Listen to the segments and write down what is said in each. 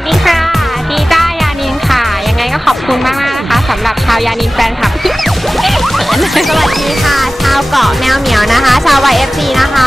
สดีค่ะดีต้ายานินค่ะ ยังไงก็ขอบคุณมากๆนะคะสำหรับชาวยานินแฟนคลับสวัสดีค่ะ ชาวเกาะแมวเหมียวนะคะ ชาว YFC นะคะ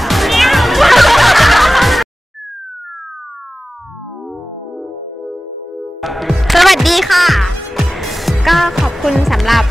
สวัสดีค่ะ ก็ขอบคุณสำหรับ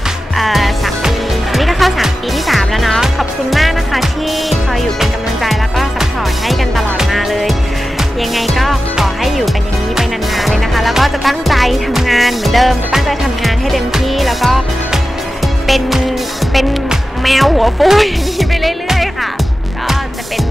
ก็จะตั้งใจทำงานเหมือนเดิม จะตั้งใจทำงานให้เต็มที่แล้วก็เป็นเป็นแมวหัวฟูอย่างนี้ไปเรื่อยๆค่ะ ก็จะเป็น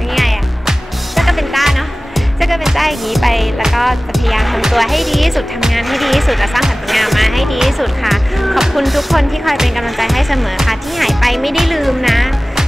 ยังไงอะเจ้าก็เป็นก้าเนาะเจ้าก็เป็นก้าอย่างนี้ไป แล้วก็จะพยายามทำตัวให้ดีที่สุดทำงานให้ดีที่สุดและสร้างสรรค์ผลงานมาให้ดีที่สุดค่ะ ขอบคุณทุกคนที่คอยเป็นกำลังใจให้เสมอค่ะ ที่หายไปไม่ได้ลืมนะ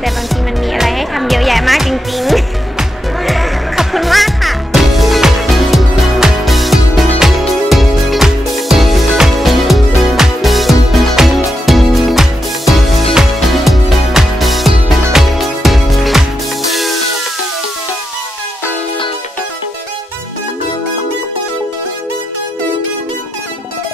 แต่บางทีมันมีอะไรให้ทำเยอะแยะมากจริง ๆ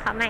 ขอใหม่